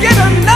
get a